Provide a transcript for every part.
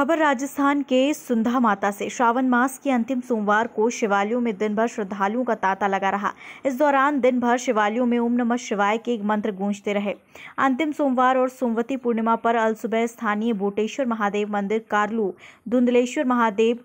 खबर राजस्थान के सुंधा माता से। श्रावण मास के अंतिम सोमवार को शिवालयों में दिन भर श्रद्धालुओं का तांता लगा रहा। इस दौरान दिन भर शिवालयों में ओम नमः शिवाय के मंत्र गूंजते रहे। अंतिम सोमवार और सोमवती पूर्णिमा पर अल सुबह स्थानीय बोटेश्वर महादेव मंदिर, कारलू, धुंधलेश्वर महादेव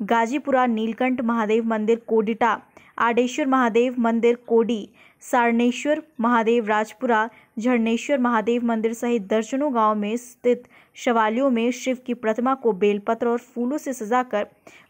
गाजीपुरा, नीलकंठ महादेव मंदिर, कोडिटा, आडेश्वर महादेव मंदिर, कोडी सारणेश्वर महादेव राजपुरा, झरनेश्वर महादेव मंदिर सहित दर्जनों गाँव में स्थित शिवालयों में शिव की प्रतिमा को बेलपत्र और फूलों से सजाकर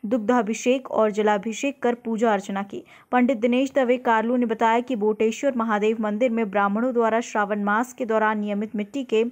दुग्धाभिषेक और जलाभिषेक कर पूजा अर्चना की। पंडित दिनेश दवे कार्लू ने बताया कि बोटेश्वर महादेव मंदिर में ब्राह्मणों द्वारा श्रावण मास के दौरान नियमित मिट्टी के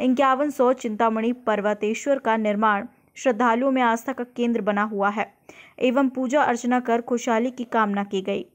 इक्यावन सौ चिंतामणि पर्वतेश्वर का निर्माण श्रद्धालुओं में आस्था का केंद्र बना हुआ है। एवं पूजा अर्चना कर खुशहाली की कामना की गई।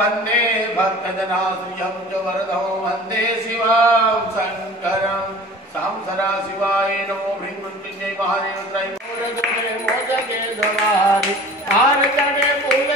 वंदे भक्तजनाश्रियं च वरदो वंदे शिवां शङ्करं सां सदा शिवाय नमो भृङ्मृत्युञ्जय महादेव त्रैमूर्जने मोदके द्वारि हार चढ़े फूल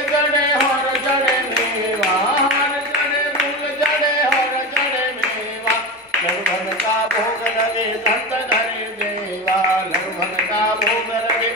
हर चढ़े मेवा। हार चढ़े फूल चढ़े हर चढ़े मेवा। लड़भन का भोग लगे दंत धरे देवा। लड़भन का भोग लगे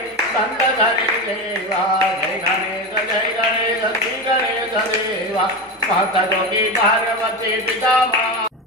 धरे देवा। जय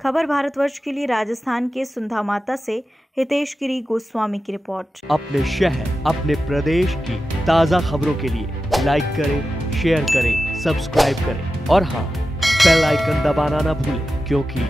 खबर भारतवर्ष के लिए राजस्थान के सुंधा माता से हितेश गिरी गोस्वामी की रिपोर्ट। अपने शहर अपने प्रदेश की ताज़ा खबरों के लिए लाइक करें शेयर करें सब्सक्राइब करें। और हाँ बेल आइकन दबाना ना भूलें क्योंकि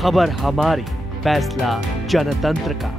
खबर हमारी फैसला जनतंत्र का।